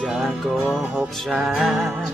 อย่าโกหกฉัน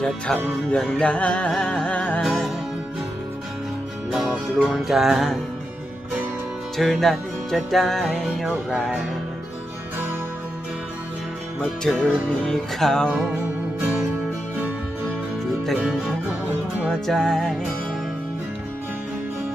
จะทำอย่างนั้นหลอกลวงกันเธอนั้นจะได้อะไร เมื่อเธอมีเขาอยู่เต็มหัวใจ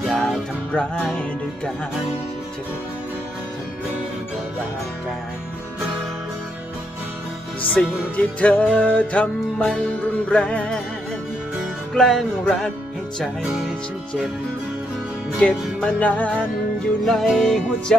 อย่าทำร้ายด้วยการที่เธอ สิ่งที่เธอทำมันรุนแรง แกล้งรักให้ใจฉันเจ็บ เก็บมานานอยู่ในหัวใจ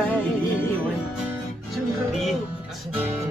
ฉันรู้ดี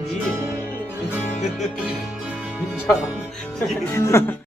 ดีชอบ